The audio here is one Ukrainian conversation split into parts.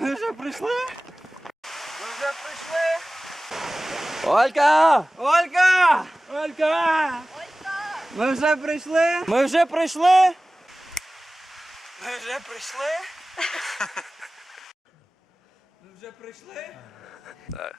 Ми вже прийшли? Ми вже прийшли? Олька! Олька! Олька! Ми вже прийшли? Ми вже прийшли? Ми вже прийшли? Ми вже прийшли? Так.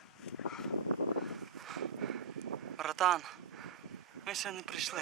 Братан, ми ще не прийшли.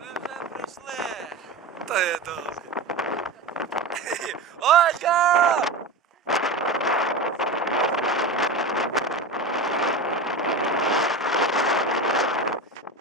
Ми вже прийшли. Є. Ольга!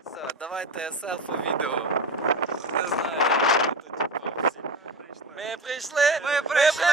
Все, давайте селфі відео. Не знаю, як ми тут типу, всі. Ми прийшли! Ми прийшли!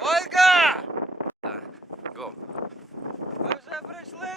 Ольга! Так, го. Ми вже прийшли?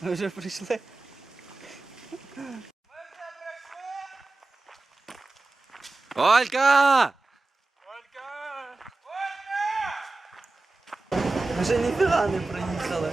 Ми вже прийшли? Олька! Олька! Ми Вже ніфіга не приїхали.